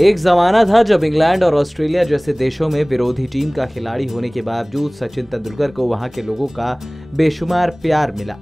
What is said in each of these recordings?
एक जमाना था जब इंग्लैंड और ऑस्ट्रेलिया जैसे देशों में विरोधी टीम का खिलाड़ी होने के बावजूद सचिन तेंदुलकर को वहाँ के लोगों का बेशुमार प्यार मिला।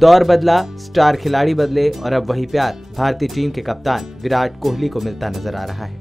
दौर बदला, स्टार खिलाड़ी बदले और अब वही प्यार भारतीय टीम के कप्तान विराट कोहली को मिलता नज़र आ रहा है।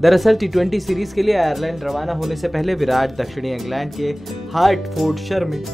दरअसल टी सीरीज़ के लिए आयरलैंड रवाना होने से पहले विराट दक्षिणी इंग्लैंड के हार्ट हार्टफोर्डशर में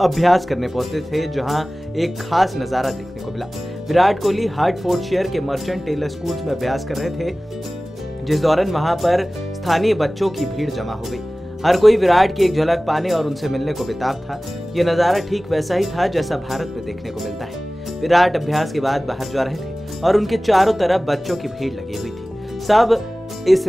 अभ्यास करने पहुँचे थे, जहाँ एक खास नज़ारा देखने को मिला। विराट कोहली हार्टफोर्डशर के मर्चेंट टेलर स्कूल में अभ्यास कर रहे थे। जिस दौरान वहाँ पर स्थानीय बच्चों की भीड़ जमा हो गई। हर कोई विराट की एक झलक पाने और उनसे मिलने को बेताब था। ये नज़ारा ठीक वैसा ही था जैसा भारत में देखने को मिलता है। विराट अभ्यास के बाद बाहर जा रहे थे और उनके चारों तरफ़ बच्चों की भीड़ लगी हुई थी। सब इस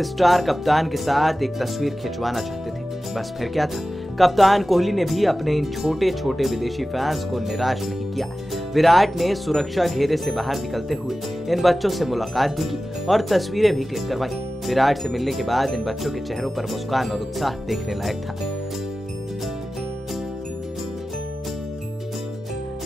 स्टार कप्तान के साथ एक तस्वीर खिंचवाना चाहते थे। बस फिर क्या था? कप्तान कोहली ने भी अपने इन छोटे छोटे विदेशी फैंस को निराश नहीं किया। विराट ने सुरक्षा घेरे से बाहर निकलते हुए इन बच्चों से मुलाकात भी की और तस्वीरें भी क्लिक करवाई। विराट से मिलने के बाद इन बच्चों के चेहरों पर मुस्कान और उत्साह देखने लायक था।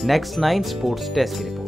नेक्स्ट नाइन स्पोर्ट्स टेस्ट की रिपोर्ट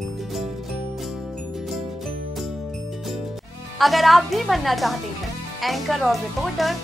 अगर आप भी बनना चाहते हैं एंकर और रिपोर्टर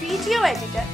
वीडियो एडिटर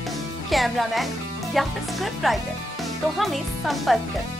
कैमरामैन या फिर स्क्रिप्ट राइटर तो हमें संपर्क करें।